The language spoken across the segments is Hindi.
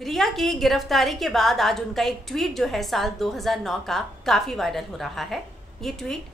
रिया की गिरफ्तारी के बाद आज उनका एक ट्वीट जो है साल 2009 का काफ़ी वायरल हो रहा है। ये ट्वीट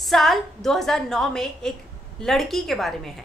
साल 2009 में एक लड़की के बारे में है।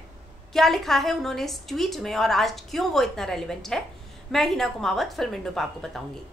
क्या लिखा है उन्होंने इस ट्वीट में और आज क्यों वो इतना रेलिवेंट है? मैं हिना कुमावत, फ़िल्म इंडो आपको बताऊँगी।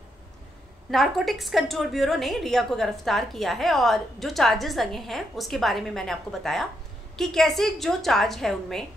नारकोटिक्स कंट्रोल ब्यूरो ने रिया को गिरफ़्तार किया है और जो चार्जेस लगे हैं उसके बारे में मैंने आपको बताया कि कैसे जो चार्ज है उनमें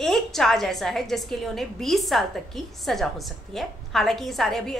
एक चार्ज ऐसा है जिसके लिए उन्हें 20 साल तक की सजा हो सकती है। हालाँकि ये सारे अभी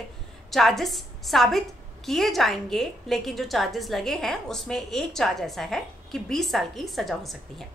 चार्जेस साबित किए जाएँगे, लेकिन जो चार्जेस लगे हैं, उसमें एक चार्ज ऐसा है कि 20 साल की सजा हो सकती है।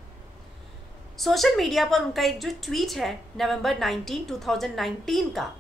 सोशल मीडिया पर उनका एक जो ट्वीट है, नवंबर 19 2019 का,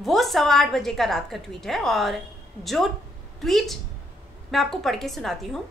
वो सवा आठ बजे का रात का ट्वीट है, और जो ट्वीट मैं आपको पढ़ के सुनाती हूँ।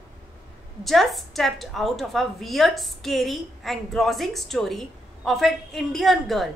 Just stepped out of a weird scary and grudging story of an Indian girl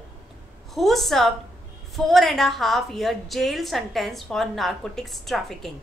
who served four and a half year jail sentence for narcotics trafficking.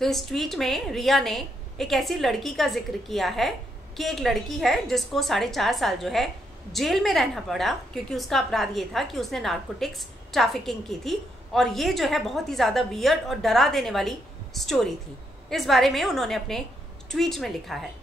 तो इस ट्वीट में रिया ने एक ऐसी लड़की का ज़िक्र किया है कि एक लड़की है जिसको साढ़े चार साल जो है जेल में रहना पड़ा, क्योंकि उसका अपराध ये था कि उसने नार्कोटिक्स ट्रैफिकिंग की थी और ये जो है बहुत ही ज़्यादा वियर्ड और डरा देने वाली स्टोरी थी इस बारे में उन्होंने अपने ट्वीट में लिखा है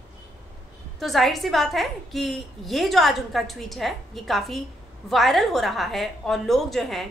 तो ज़ाहिर सी बात है कि ये जो आज उनका ट्वीट है, ये काफ़ी वायरल हो रहा है और लोग जो हैं,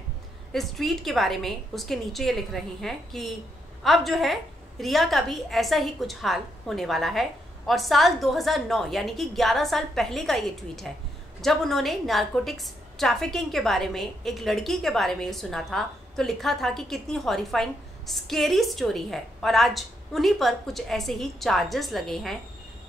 इस ट्वीट के बारे में उसके नीचे ये लिख रहे हैं कि अब जो है, रिया का भी ऐसा ही कुछ हाल होने वाला है और साल 2009 यानी कि 11 साल पहले का ये ट्वीट है, जब उन्होंने नारकोटिक्स ट्रैफिकिंग के बारे में, एक लड़की के बारे में ये सुना था तो लिखा था कि कितनी हॉरीफाइंग स्केरी स्टोरी है और आज उन्हीं पर कुछ ऐसे ही चार्जेस लगे हैं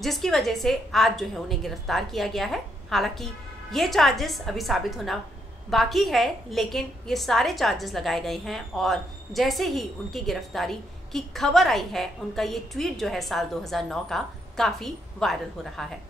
जिसकी वजह से आज जो है उन्हें गिरफ़्तार किया गया है। हालाँकि ये चार्जेस अभी साबित होना बाकी है, लेकिन ये सारे चार्जेस लगाए गए हैं और जैसे ही उनकी गिरफ्तारी की खबर आई है, उनका ये ट्वीट जो है साल 2009 का काफ़ी वायरल हो रहा है।